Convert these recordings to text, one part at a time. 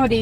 วดี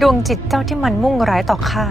ดวงจิตเจ้าที่มันมุ่งร้ายต่อข้า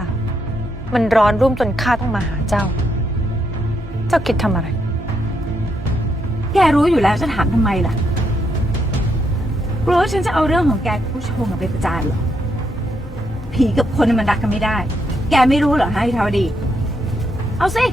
มันร้อนรุ่มจนข้าต้องมาหาเจ้า เจ้าคิดทำอะไร แกรู้อยู่แล้วจะถามทำไมล่ะรู้ว่าฉันจะเอาเรื่องของแกกับผู้ชมไปประจานเหรอ ผีกับคนมันรักกันไม่ได้ แกไม่รู้เหรอฮะไอ้ทาวดี เอาสิ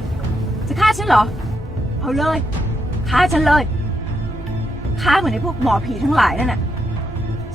จะฆ่าฉันเหรอ เอาเลย ฆ่าฉันเลย ฆ่าเหมือนไอ้พวกหมอผีทั้งหลายนั่นน่ะ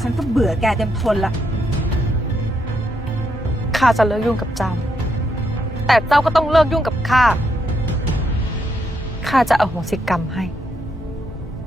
ฉันก็เบื่อแกเต็มทนละ ข้าจะเลิกยุ่งกับเจ้า แต่เจ้าก็ต้องเลิกยุ่งกับข้า ข้าจะอโหสิกรรมให้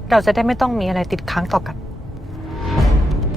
เราจะได้ไม่ต้องมีอะไรติดค้างต่อกัน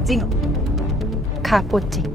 จริงเหรอข้าพูดจริง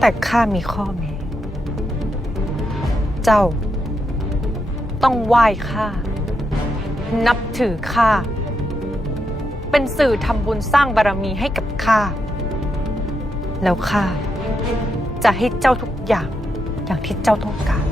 แต่ข้ามีข้อแม้ เจ้า ต้องไหว้ข้า นับถือข้า เป็นสื่อทำบุญสร้างบารมีให้กับข้า แล้วข้าจะให้เจ้าทุกอย่างอย่างที่เจ้าต้องการ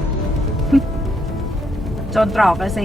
จนตรอกแล้วสิ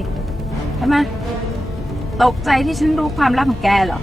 ทำไมตกใจที่ฉันรู้ความลับของแกเหรอ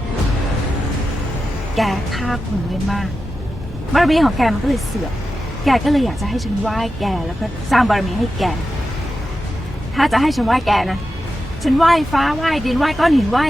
แกฆ่าคนไว้มากบารมีของแกมันก็เลยเสื่อมแกก็เลยอยากจะให้ฉันไหว้แกแล้วก็สร้างบารมีให้แก ถ้าจะให้ฉันไหว้แกนะ ฉันไหว้ฟ้าไหว้ดินไหว้ก้อนหินไหว้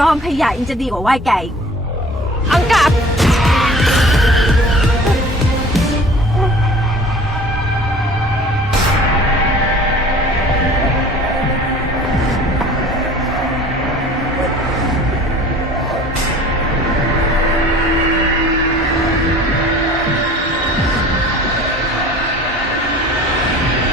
กองขยะยังจะดีกว่าไหว้แกอีก อังกับ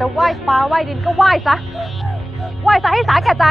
จะไหว้ฟ้าไหว้ดินก็ไหว้ซะ ไหว้ซะให้สาแก่ใจ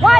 ไหว้